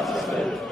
God's Spirit.